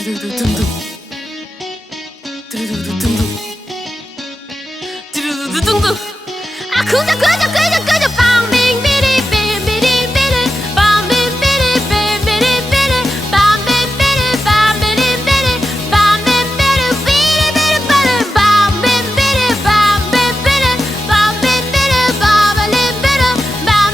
두두두둥둥 두두두둥둥 두두두둥둥 아 그거다 그거다 그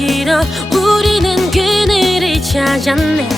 싫어. 우리는 그늘을 찾았네.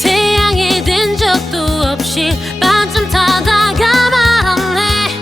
태양에 든 적도 없이 반쯤 타다가 말았네.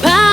바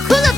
Khứa.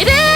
it is!